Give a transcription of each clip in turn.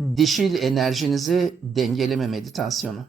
Dişil enerjinizi dengeleme meditasyonu.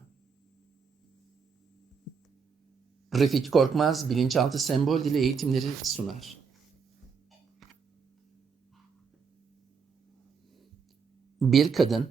Refik Korkmaz bilinçaltı sembol dili eğitimleri sunar. Bir kadın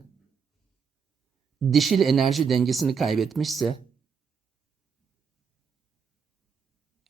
dişil enerji dengesini kaybetmişse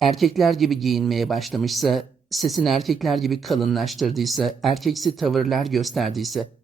erkekler gibi giyinmeye başlamışsa, sesini erkekler gibi kalınlaştırdıysa, erkeksi tavırlar gösterdiyse,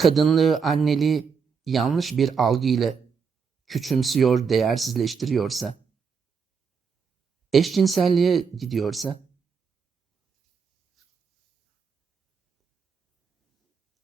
kadınlığı, anneliği yanlış bir algıyla küçümsüyor, değersizleştiriyorsa, eşcinselliğe gidiyorsa,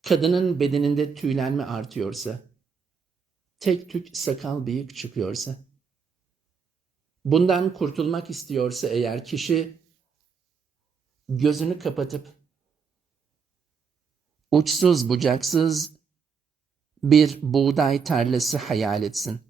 kadının bedeninde tüylenme artıyorsa, tek tük sakal bıyık çıkıyorsa, bundan kurtulmak istiyorsa eğer kişi gözünü kapatıp uçsuz bucaksız bir buğday tarlası hayal etsin.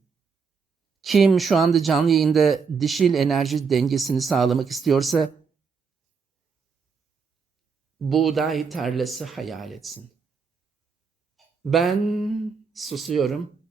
Kim şu anda canlı yayında dişil enerji dengesini sağlamak istiyorsa buğday tarlası hayal etsin. Ben susuyorum.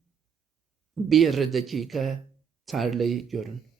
Bir dakika tarlayı görün.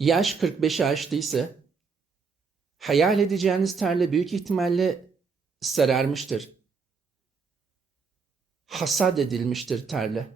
Yaş 45'i aştıysa hayal edeceğiniz tarla büyük ihtimalle sararmıştır. Hasat edilmiştir tarla.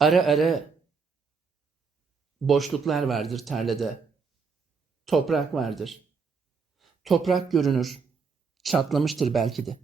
Ara ara boşluklar vardır tarlada. Toprak vardır. Toprak görünür. Çatlamıştır belki de.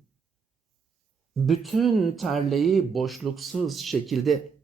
Bütün tarlayı boşluksuz şekilde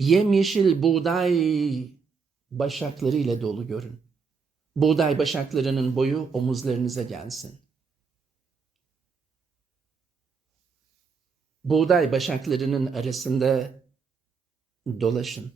yemyeşil buğday başakları ile dolu görün. Buğday başaklarının boyu omuzlarınıza gelsin. Buğday başaklarının arasında dolaşın.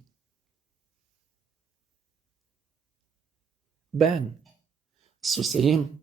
Ben susayım.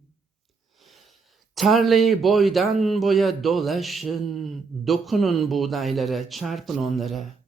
Tarlayı boydan boya dolaşın, dokunun buğdaylara, çarpın onlara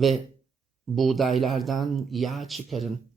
ve buğdaylardan yağ çıkarın.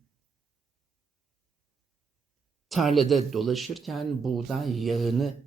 Tarlada dolaşırken buğday yağını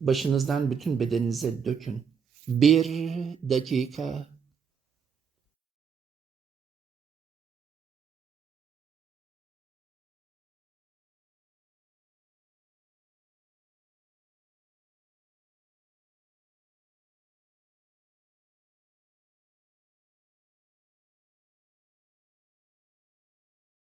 başınızdan bütün bedeninize dökün. Bir dakika.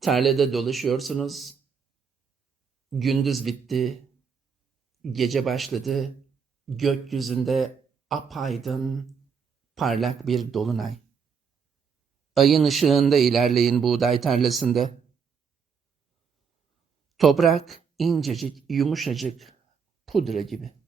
Tarlada dolaşıyorsunuz. Gündüz bitti. Gece başladı. Gökyüzünde apaydın, parlak bir dolunay. Ayın ışığında ilerleyin buğday tarlasında. Toprak incecik, yumuşacık, pudra gibi.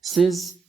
Siz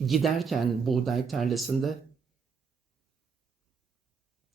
giderken buğday tarlasında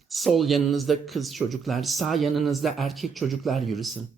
sol yanınızda kız çocuklar, sağ yanınızda erkek çocuklar yürüsün.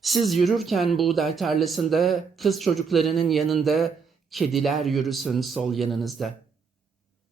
Siz yürürken buğday tarlasında kız çocuklarının yanında kediler yürüsün sol yanınızda.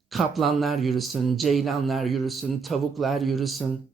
Kaplanlar yürüsün, ceylanlar yürüsün, tavuklar yürüsün,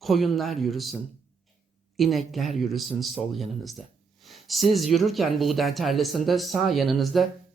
koyunlar yürüsün, inekler yürüsün sol yanınızda. Siz yürürken buğday tarlasında sağ yanınızda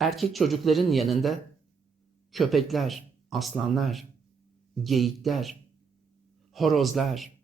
erkek çocukların yanında köpekler, aslanlar, geyikler, horozlar,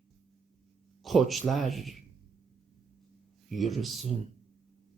koçlar yürüsün.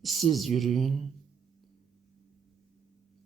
Siz yürüyün.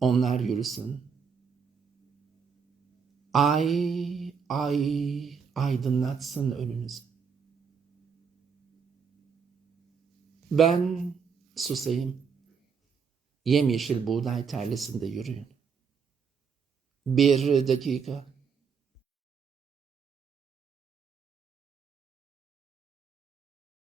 Onlar yürüsün. Ay, ay aydınlatsın önünüzü. Ben susayım. Yemyeşil buğday tarlasında yürüyün. Bir dakika.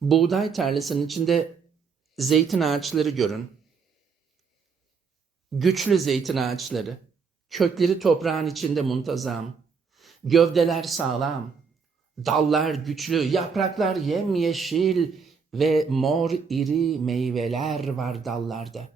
Buğday tarlasının içinde zeytin ağaçları görün. Güçlü zeytin ağaçları. Kökleri toprağın içinde muntazam. Gövdeler sağlam. Dallar güçlü, yapraklar yemyeşil ve mor iri meyveler var dallarda.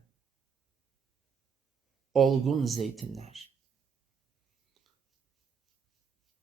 Olgun zeytinler.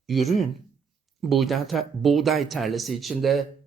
Yürüyün. Buğday, ta- buğday tarlası içinde,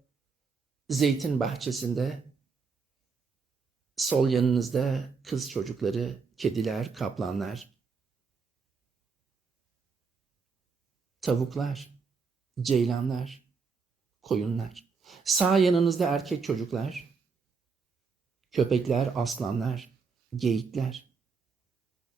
zeytin bahçesinde, sol yanınızda kız çocukları, kediler, kaplanlar, tavuklar, ceylanlar, koyunlar. Sağ yanınızda erkek çocuklar, köpekler, aslanlar, geyikler,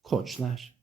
koçlar.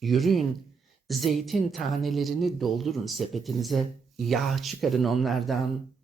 Yürüyün, zeytin tanelerini doldurun sepetinize, yağ çıkarın onlardan,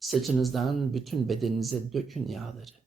saçınızdan bütün bedeninize dökün yağları.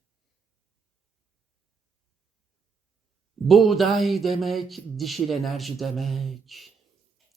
Buğday demek dişil enerji demek.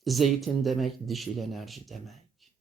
Zeytin demek dişil enerji demek.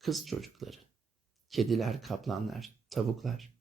Kız çocukları, kediler, kaplanlar, tavuklar,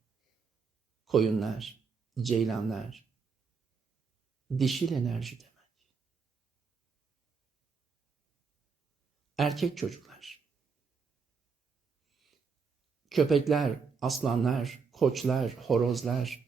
koyunlar, ceylanlar, dişil enerji demek. Erkek çocuklar, köpekler, aslanlar, koçlar, horozlar,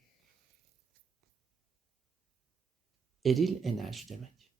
eril enerji demek.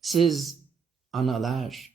Siz analar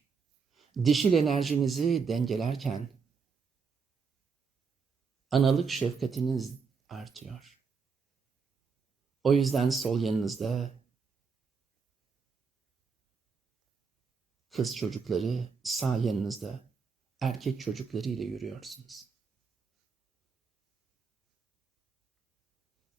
dişil enerjinizi dengelerken analık şefkatiniz artıyor. O yüzden sol yanınızda kız çocukları, sağ yanınızda erkek çocukları ile yürüyorsunuz.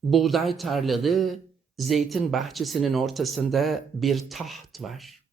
Buğday tarlalı zeytin bahçesinin ortasında bir taht var.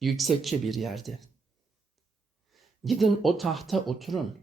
Yüksekçe bir yerde. Gidin o tahta oturun.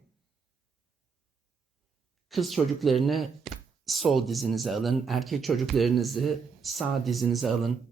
Kız çocuklarını sol dizinize alın, erkek çocuklarınızı sağ dizinize alın.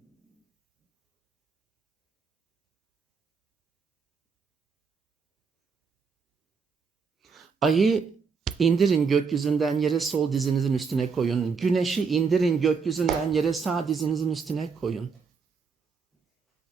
Ayı indirin gökyüzünden yere sol dizinizin üstüne koyun. Güneşi indirin gökyüzünden yere sağ dizinizin üstüne koyun.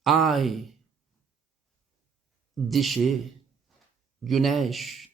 Ay, dişi, güneş,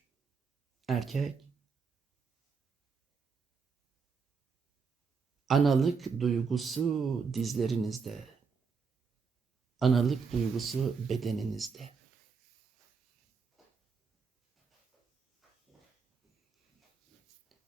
erkek. Analık duygusu dizlerinizde. Analık duygusu bedeninizde.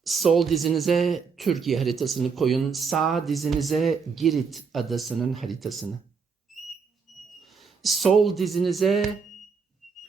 Sol dizinize Türkiye haritasını koyun. Sağ dizinize Girit adasının haritasını. Sol dizinize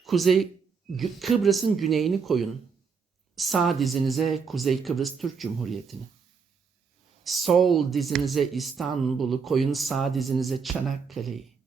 Kuzey Kıbrıs'ın güneyini koyun. Sağ dizinize Kuzey Kıbrıs Türk Cumhuriyeti'ni. Sol dizinize İstanbul'u koyun, sağ dizinize Çanakkale'yi.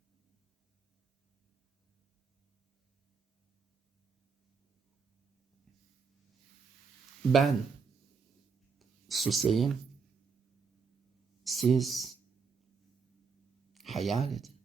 Ben susayım. Siz hayal edin.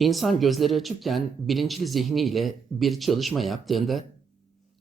İnsan gözleri açıkken bilinçli zihniyle bir çalışma yaptığında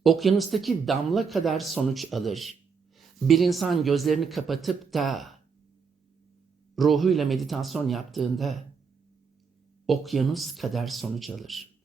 okyanustaki damla kadar sonuç alır. Bir insan gözlerini kapatıp da ruhuyla meditasyon yaptığında okyanus kadar sonuç alır.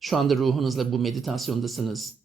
Şu anda ruhunuzla bu meditasyondasınız.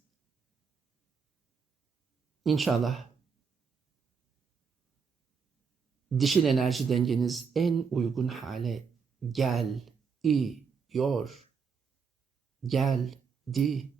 İnşallah dişil enerji dengeniz en uygun hale gel, i, yor, gel, di.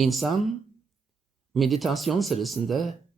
İnsan meditasyon sırasında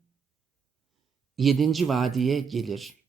yedinci vadiye gelir.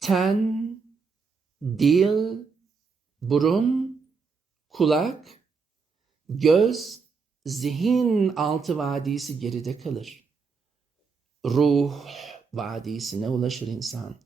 Ten, dil, burun, kulak, göz, zihin altı vadisi geride kalır. ruh vadisine ulaşır insan.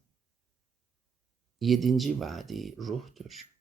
Yedinci vadi ruhtur.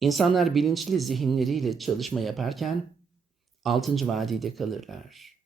İnsanlar bilinçli zihinleriyle çalışma yaparken altıncı vadide kalırlar.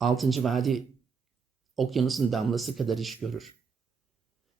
Altıncı vadi okyanusun damlası kadar iş görür.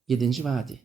Yedinci vadi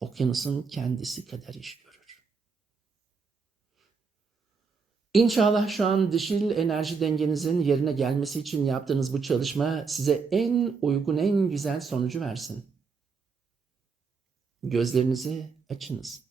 okyanusun kendisi kadar iş görür. İnşallah şu an dişil enerji dengenizin yerine gelmesi için yaptığınız bu çalışma size en uygun, en güzel sonucu versin. Gözlerinizi açınız.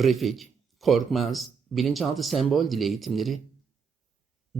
Refik, Korkmaz, bilinçaltı sembol dili eğitimleri,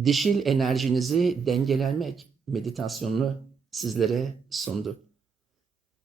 dişil enerjinizi dengelenmek meditasyonunu sizlere sundu.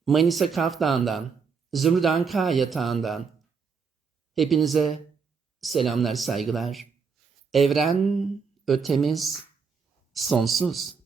Manisa Kaf Dağı'ndan, Zümrüt Anka yatağından hepinize selamlar, saygılar. Evren ötemiz sonsuz.